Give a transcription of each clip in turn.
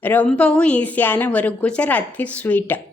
ரொம்பவும் ஈஸியான ஒரு குஜராத்தி ஸ்வீட்டு.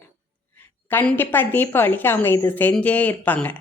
கண்டிப்பாக தீபாவளிக்கு அவங்க இது செஞ்சே இருப்பாங்க.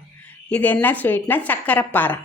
இது என்ன ஸ்வீட்னா சக்கரை பாறை.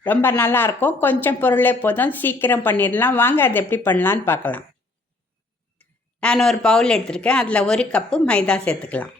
ரொம்ப நல்லாயிருக்கும் கொஞ்சம் பொருளே போதும். சீக்கிரம் பண்ணிடலாம். வாங்க அது எப்படி பண்ணலான்னு பார்க்கலாம். நான் ஒரு பவுல் எடுத்திருக்கேன். அதில் ஒரு கப்பு மைதா சேர்த்துக்கலாம்.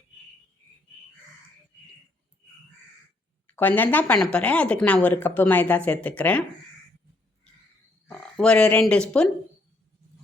கொஞ்சம் தான் பண்ண போகிறேன் அதுக்கு நான் ஒரு கப்பு மைதா சேர்த்துக்கிறேன். ஒரு ரெண்டு ஸ்பூன்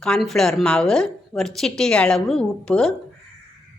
கார்ன்ஃப்ளவர் மாவு ஒரு சிட்டி அளவு உப்பு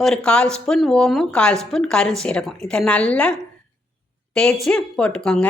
ஒரு கால் ஸ்பூன் ஓமும் கால் ஸ்பூன் கருஞ்சீரகம். இதை நல்லா தேய்ச்சி போட்டுக்கோங்க.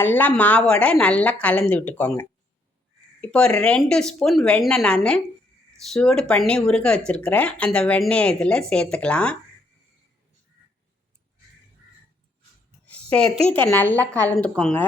நல்லா மாவோட நல்லா கலந்து விட்டுக்கோங்க. இப்போ ஒரு ரெண்டு ஸ்பூன் வெண்ணெய் நான் சூடு பண்ணி உருக வச்சுருக்கிறேன். அந்த வெண்ணெயை இதில் சேர்த்துக்கலாம். சேர்த்து இதை நல்லா கலந்துக்கோங்க.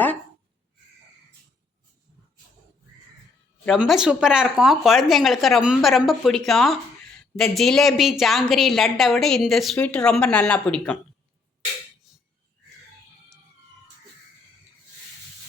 ரொம்ப சூப்பராக இருக்கும். குழந்தைங்களுக்கு ரொம்ப ரொம்ப பிடிக்கும். இந்த ஜிலேபி ஜாங்கிரி லட்டை விட இந்த ஸ்வீட் ரொம்ப நல்லா பிடிக்கும்.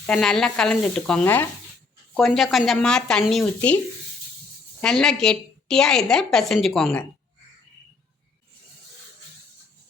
இதை நல்லா கலந்துட்டுக்கோங்க. கொஞ்சம் கொஞ்சமாக தண்ணி ஊற்றி நல்லா கெட்டியாக இதை பிசைஞ்சுக்கோங்க.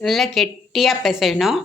நல்லா கெட்டியாக பிசையணும்.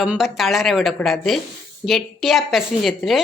ரொம்ப தளர விடக்கூடாது. கெட்டியாக பிசைஞ்சிட்டு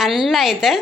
நல்லா இதை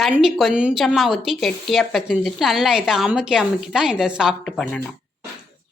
தண்ணி கொஞ்சமாக ஊற்றி கெட்டியாக பிசைஞ்சிட்டு நல்லா இதை அமுக்கி அமுக்கி தான் இதை சாஃப்ட் பண்ணணும்.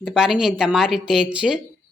இது பாருங்கள் இந்த மாதிரி தேய்ச்சி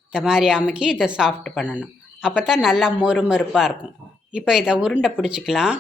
இந்த மாதிரி அமுக்கி இதை சாஃப்ட் பண்ணணும். அப்போ தான் நல்லா மொறு மொறுப்பாக இருக்கும். இப்போ இதை உருண்டை பிடிச்சிக்கலாம்.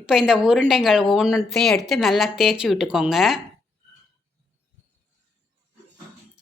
இப்போ இந்த உருண்டைகள் ஒவ்வொன்றுத்தையும் எடுத்து நல்லா தேய்ச்சி விட்டுக்கோங்க.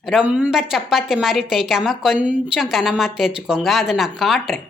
ரொம்ப சப்பாத்தி மாதிரி தேய்க்காமல் கொஞ்சம் கனமாக தேய்ச்சிக்கோங்க. அதை நான் காட்டுறேன்.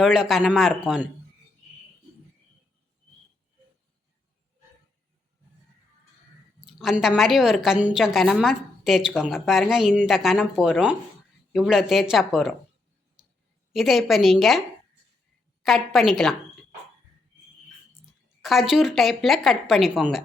எவ்வளோ கனமாக இருக்கும்னு. அந்த மாதிரி ஒரு கொஞ்சம் கனமாக தேய்ச்சிக்கோங்க. பாருங்கள் இந்த கனம் போகிறோம் இவ்வளோ தேய்ச்சா போகிறோம் இதை இப்போ நீங்கள் கட் பண்ணிக்கலாம். கஜூர் டைப்பில் கட் பண்ணிக்கோங்க.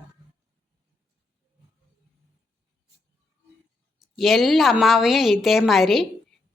எல்லா மாவையும் இதே மாதிரி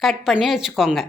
கட் பண்ணி வச்சுக்கோங்க.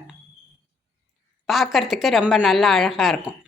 பார்க்குறதுக்கு ரொம்ப நல்லா அழகாக இருக்கும்.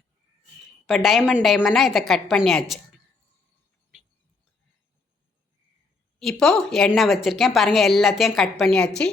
இப்போ டைமண்ட் டைமண்டாக இதை கட் பண்ணியாச்சு. இப்போது எண்ணெய் வச்சுருக்கேன். பாருங்கள் எல்லாத்தையும் கட் பண்ணியாச்சு.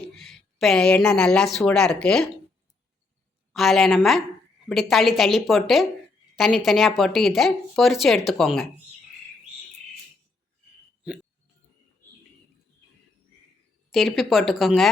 இப்போ எண்ணெய் நல்லா சூடாக இருக்குது அதில் நம்ம இப்படி தள்ளி தள்ளி போட்டு தனித்தனியாக போட்டு இதை பொறித்து எடுத்துக்கோங்க. திருப்பி போட்டுக்கோங்க.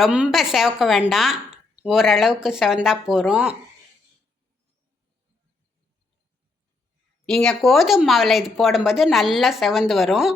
ரொம்ப செவக்க வேண்டாம். ஓரளவுக்கு சிவந்தா போகிறோம் நீங்கள் கோதுமை மாவில் இது போடும்போது நல்லா செவந்து வரும்.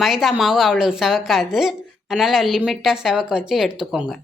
மைதா மாவு அவ்வளோ செவக்காது. அதனால் லிமிட்டாக செவக்க வச்சு எடுத்துக்கோங்க.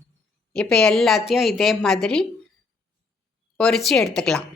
இப்போ எல்லாத்தையும் இதே மாதிரி பொறிச்சு எடுத்துக்கலாம்.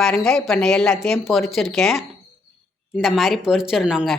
பாருங்கள் இப்போ நான் எல்லாத்தையும் பொறிச்சிருக்கேன். இந்த மாதிரி பொறிச்சிடணுங்க.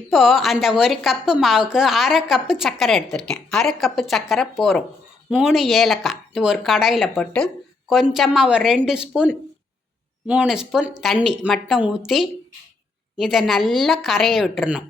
இப்போது அந்த ஒரு கப்பு மாவுக்கு அரை கப்பு சர்க்கரை எடுத்திருக்கேன். அரை கப்பு சர்க்கரை போகிறோம் மூணு ஏலக்காய். இது ஒரு கடாயில் போட்டு கொஞ்சமாக ஒரு ரெண்டு ஸ்பூன் மூணு ஸ்பூன் தண்ணி மட்டும் ஊற்றி இதை நல்லா கரைய விட்டுறணும்.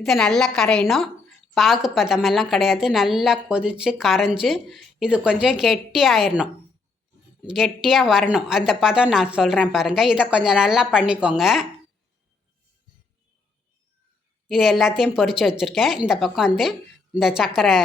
இதை நல்லா கரையணும். பாகு பதமெல்லாம் கிடையாது. நல்லா கொதித்து கரைஞ்சி இது கொஞ்சம் கெட்டி ஆயிடணும் கெட்டியாக வரணும். அந்த பதம் நான் சொல்கிறேன் பாருங்கள் இதை கொஞ்சம் நல்லா பண்ணிக்கோங்க. இது எல்லாத்தையும் பொறிச்சு வச்சுருக்கேன். இந்த பக்கம் வந்து இந்த சர்க்கரை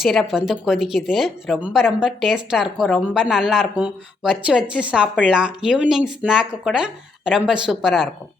சிரப் வந்து கொதிக்குது. ரொம்ப ரொம்ப டேஸ்ட்டாக இருக்கும். ரொம்ப நல்லாயிருக்கும் வச்சு வச்சு சாப்பிட்லாம். ஈவினிங் ஸ்நாக்கு கூட ரொம்ப சூப்பராக இருக்கும்.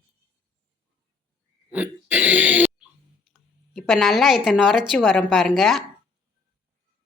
இப்போ நல்லா இதை நுரைச்சி வரும் பாருங்கள்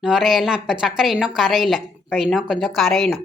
நுரையெல்லாம் இப்போ சர்க்கரை இன்னும் கரையில். இப்போ இன்னும் கொஞ்சம் கரையணும்.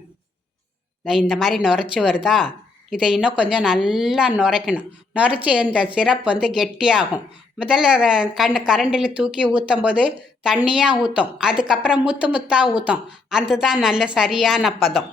இந்த மாதிரி நுரைச்சி வருதா? இதை இன்னும் கொஞ்சம் நல்லா நுரைக்கணும். நுரைச்சி இந்த சிரப் வந்து கெட்டியாகும். முதல்ல கண் கரண்டில் தூக்கி ஊற்றும் போது தண்ணியாக ஊற்றும் அதுக்கப்புறம் முத்து முத்தாக ஊற்றும் அதுதான் நல்ல சரியான பதம்.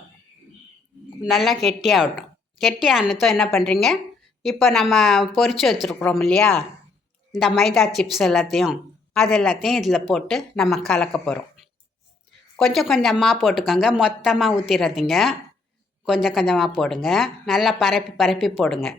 நல்லா கெட்டியாகட்டும். கெட்டியானதும் என்ன பண்ணுறீங்க இப்போ நம்ம பொரித்து வச்சுருக்குறோம் இல்லையா? இந்த மைதா சிப்ஸ் எல்லாத்தையும் அது எல்லாத்தையும் இதில் போட்டு நம்ம கலக்க போகிறோம். கொஞ்சம் கொஞ்சமாக போட்டுக்கோங்க. மொத்தமாக ஊற்றிடாதீங்க கொஞ்சம் கொஞ்சமாக போடுங்க. நல்லா பரப்பி பரப்பி போடுங்க.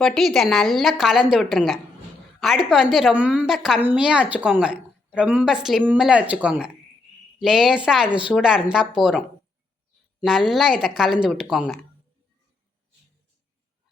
போட்டு இதை நல்லா கலந்து விட்டுருங்க. அடுப்பை வந்து ரொம்ப கம்மியாக வச்சுக்கோங்க. ரொம்ப ஸ்லிம்மில் வச்சுக்கோங்க. லேசாக அது சூடாக இருந்தால் போகிறோம் நல்லா இதை கலந்து விட்டுக்கோங்க.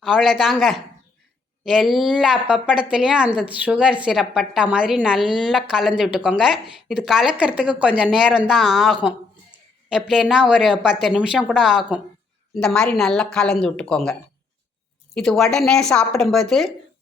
அவ்வளோதாங்க எல்லா பப்படத்துலேயும் அந்த சுகர் சிரப் பட்டா மாதிரி நல்லா கலந்து விட்டுக்கோங்க. இது கலக்கிறதுக்கு கொஞ்சம் நேரம் தான் ஆகும். எப்படின்னா ஒரு பத்து நிமிஷம் கூட ஆகும். இந்த மாதிரி நல்லா கலந்து விட்டுக்கோங்க. இது உடனே சாப்பிடும்போது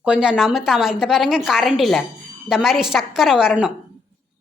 கொஞ்சம் நமுத்தாம இந்த பாருங்க கரண்டில் இந்த மாதிரி சர்க்கரை வரணும்.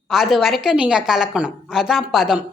அது வரைக்கும் நீங்கள் கலக்கணும். அதுதான் பதம்.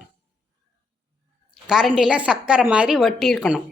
கரண்டியில் சர்க்கரை மாதிரி ஒட்டி இருக்கணும்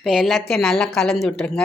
இப்போ எல்லாத்தையும் நல்லா கலந்து விட்டுருங்க.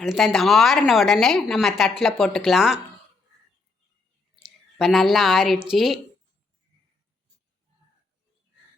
அடுத்த இந்த ஆறின உடனே நம்ம தட்டில் போட்டுக்கலாம். இப்போ நல்லா ஆறிடுச்சு.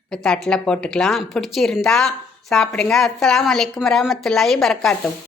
இப்போ தட்டில் போட்டுக்கலாம். பிடிச்சிருந்தா சாப்பிடுங்க. அஸ்லாம் வலைக்கம் வரமத்துல்லாஹி பரக்காத்தும்